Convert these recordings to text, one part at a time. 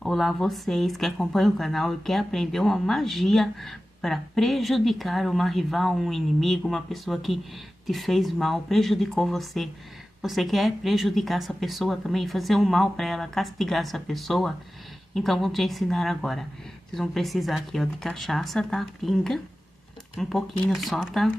Olá vocês que acompanham o canal e quer aprender uma magia para prejudicar uma rival, um inimigo, uma pessoa que te fez mal, prejudicou você. Você quer prejudicar essa pessoa também, fazer um mal para ela, castigar essa pessoa? Então vou te ensinar agora. Vocês vão precisar aqui, ó, de cachaça, tá? Pinga, um pouquinho só, tá?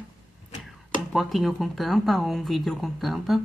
Um potinho com tampa ou um vidro com tampa,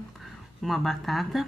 uma batata,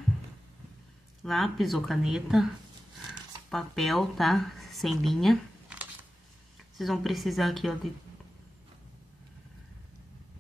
lápis ou caneta, papel, tá? Sem linha. Vocês vão precisar aqui, ó, de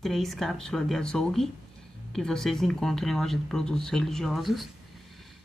três cápsulas de azougue, que vocês encontram em loja de produtos religiosos.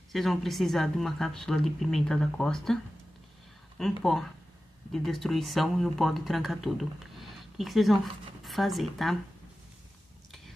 Vocês vão precisar de uma cápsula de pimenta da costa, um pó de destruição e o um pó de tranca tudo. O que, que vocês vão fazer, tá?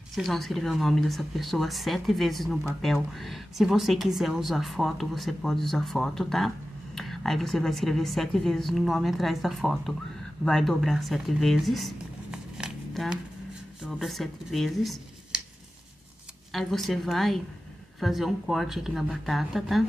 Vocês vão escrever o nome dessa pessoa sete vezes no papel. Se você quiser usar foto, você pode usar foto, tá? Aí você vai escrever sete vezes no nome atrás da foto. Vai dobrar sete vezes, tá? Dobra sete vezes. Aí você vai fazer um corte aqui na batata, tá?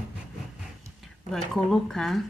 Vai colocar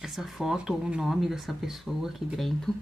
essa foto ou o nome dessa pessoa aqui dentro.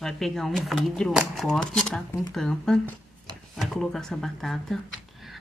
Vai pegar um vidro um pote, tá? Com tampa. Vai colocar essa batata.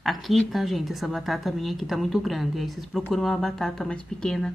Aqui, tá, gente, essa batata minha aqui tá muito grande. Aí vocês procuram uma batata mais pequena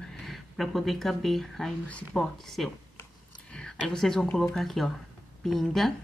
pra poder caber aí no cipote seu. Aí vocês vão colocar aqui, ó, pinga.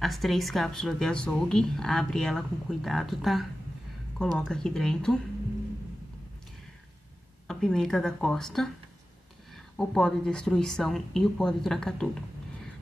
As três cápsulas de azougue. Abre ela com cuidado, tá? Coloca aqui dentro. A pimenta da costa. O pó de destruição e o pó de tudo.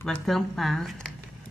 Vai tampar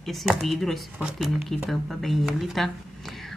esse vidro, esse potinho aqui, tampa bem ele, tá?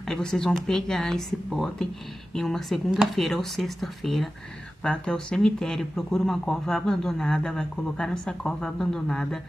Aí vocês vão pegar esse pote em uma segunda-feira ou sexta-feira, vai até o cemitério, procura uma cova abandonada, vai colocar nessa cova abandonada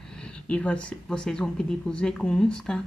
e vocês vão pedir pros eguns, tá?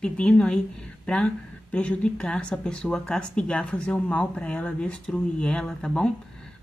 Pedindo aí pra prejudicar essa pessoa, castigar, fazer o um mal para ela, destruir ela, tá bom?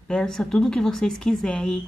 Peça tudo que vocês quiserem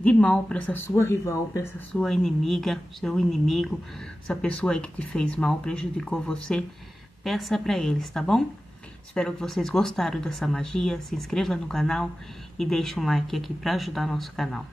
de mal para essa sua rival, para essa sua inimiga, seu inimigo, essa pessoa aí que te fez mal, prejudicou você peça para eles, tá bom? Espero que vocês gostaram dessa magia, se inscreva no canal e deixe um like aqui para ajudar nosso canal.